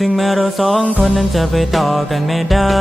ถึงแม้เราสองคนนั้นจะไปต่อกันไม่ได้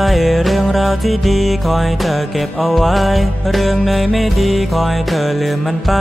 เรื่องราวที่ดีคอยเธอเก็บเอาไว้ เรื่องเหนไม่ดีคอยเธอลืมมันไป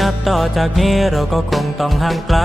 นับต่อจากนี้เราก็คงต้องห่างไกล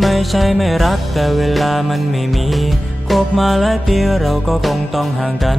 ไม่ใช่ไม่รักแต่เวลามันไม่มีคบมาหลายปีเราก็คงต้องห่างกัน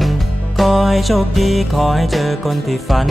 ขอให้โชคดีขอให้เจอคนที่ฝัน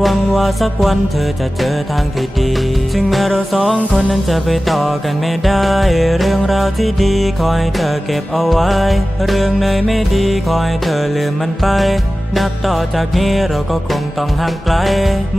หวังว่าสักวันเธอจะเจอทางที่ดี ถึงแม้เราสองคนนั้นจะไปต่อกันไม่ได้ เรื่องราวที่ดีขอให้เธอเก็บเอาไว้ เรื่องไหนไม่ดีขอให้เธอลืมมันไป นับต่อจากนี้เราก็คงต้องห่างไกล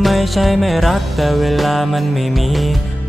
ไม่ใช่ไม่รักแต่เวลามันไม่มี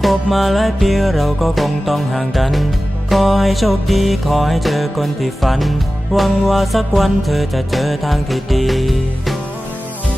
คบมาหลายปีเราก็คงต้องห่างกัน ขอให้โชคดีขอให้เจอคนที่ฝัน หวังว่าสักวันเธอจะเจอทางที่ดี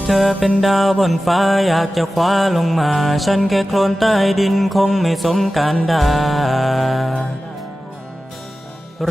เธอเป็นดาวบนฟ้าอยากจะคว้าลงมา ฉันแค่โคลนใต้ดินคงไม่สมการดา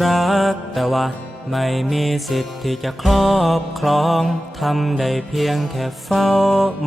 รักแต่ว่าไม่มีสิทธิ์ที่จะครอบครองทำได้เพียงแค่เฝ้า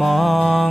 มอง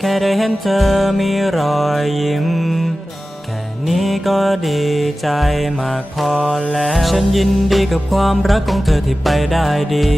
แค่ได้เห็นเธอมีรอยยิ้ม นี้ก็ดีใจมากพอแล้ว ฉันยินดีกับความรักของเธอที่ไปได้ดี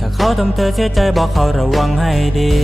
ถ้าเขาทำเธอเสียใจบอกเขาระวังให้ดี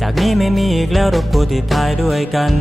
จากนี้ไม่มีอีกแล้วรูปคู่ที่ถ่ายด้วยกัน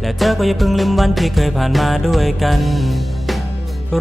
และเธอก็อย่าเพิ่งลืมวันที่เคยผ่านมาด้วยกัน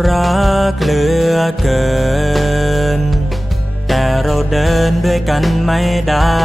รักเหลือเกิน แต่เราเดินด้วยกันไม่ได้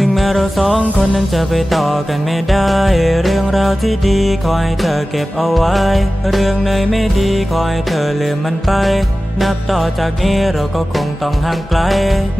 ถึงแม้เราสองคนนั้นจะไปต่อกันไม่ได้ เรื่องราวที่ดีขอให้เธอเก็บเอาไว้ เรื่องไหนไม่ดีขอให้เธอลืมมันไป นับต่อจากนี้เราก็คงต้องห่างไกล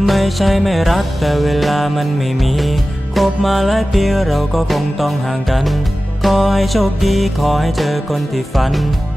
ไม่ใช่ไม่รักแต่เวลามันไม่มี คบมาหลายปีเราก็คงต้องห่างกัน ขอให้โชคดีขอให้เจอคนที่ฝัน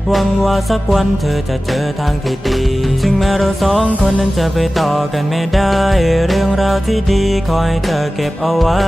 หวังว่าสักวันเธอจะเจอทางที่ดี ถึงแม้เราสองคนนั้นจะไปต่อกันไม่ได้ เรื่องราวที่ดีขอให้เธอเก็บเอาไว้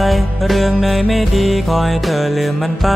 เรื่องไหนไม่ดีขอให้เธอลืมมันไป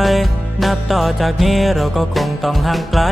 นับต่อจากนี้เราก็คงต้องห่างไกล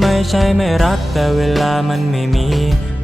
ไม่ใช่ไม่รักแต่เวลามันไม่มี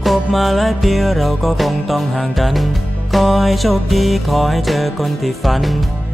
คบมาหลายปีเราก็คงต้องห่างกัน อให้โชคดีขอให้เจอคนที่ฝัน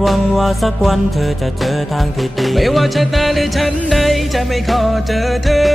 หวังว่าสักวันเธอจะเจอทางที่ดี ไม่ว่าชะตาหรือฉันใดจะไม่ขอเจอเธอ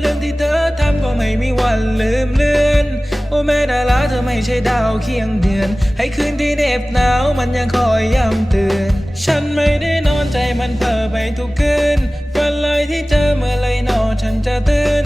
เรื่องที่เธอทำก็ไม่มีวันลืมเลือน โอ้แม่ดาราเธอไม่ใช่ดาวเคียงเดือน ให้คืนที่เหน็บหนาวมันยังคอยย้ำเตือน ฉันไม่ได้นอนใจมันเพ้อไปทุกคืนฝันเลยที่เจอเมื่อไรหนอฉันจะตื่น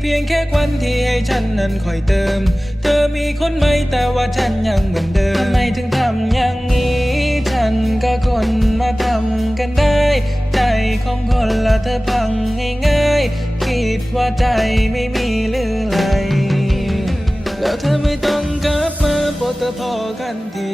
เพียงแค่ควันที่ให้ฉันนั้นคอยเติม เธอมีคนใหม่แต่ว่าฉันยังเหมือนเดิมทำไมถึงทำอย่างนี้ ฉันก็คนมาทำกันได้ ใจของคนละเธอพังง่ายๆคิดว่าใจไม่มีหรือไรแล้วเธอไม่ต้องกลับมาโปรดเธอพอกันที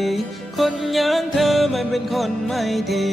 คนอย่างเธอมันเป็นคนไม่ดี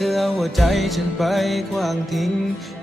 ธอเอาหัวใจฉันไปขวางทิ้ง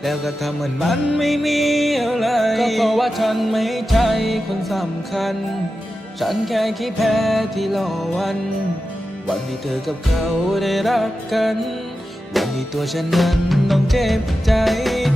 แล้วก็ทำเหมือนมันไม่มีอะไร ก็เพราะว่าฉันไม่ใช่คนสำคัญ ฉันแค่ขี้แพ้ที่รอวัน วันที่เธอกับเขาได้รักกัน วันที่ตัวฉันนั้นต้องเจ็บใจ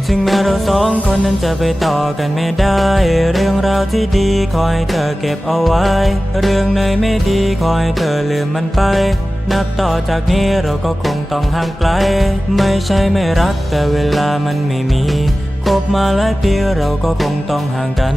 ถึงแม้เราสองคนนั้นจะไปต่อกันไม่ได้ เรื่องราวที่ดีขอให้เธอเก็บเอาไว้ เรื่องไหนไม่ดีขอให้เธอลืมมันไป นับต่อจากนี้เราก็คงต้องห่างไกล ไม่ใช่ไม่รักแต่เวลามันไม่มีคบมาหลายปีเราก็คงต้องห่างกัน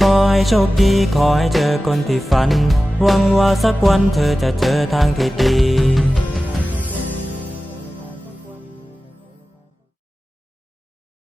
ขอให้โชคดีขอให้เจอคนที่ฝัน หวังว่าสักวันเธอจะเจอทางที่ดี